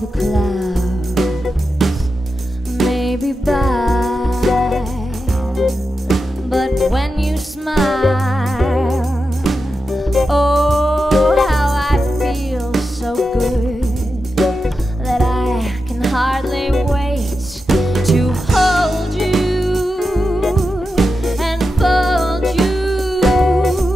the clouds.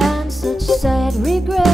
and such sad regrets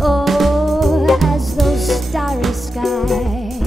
Oh, as those starry skies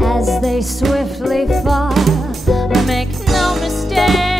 As they swiftly fall. Make no mistake.